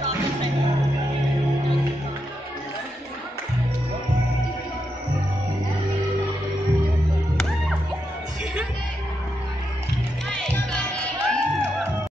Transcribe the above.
Robin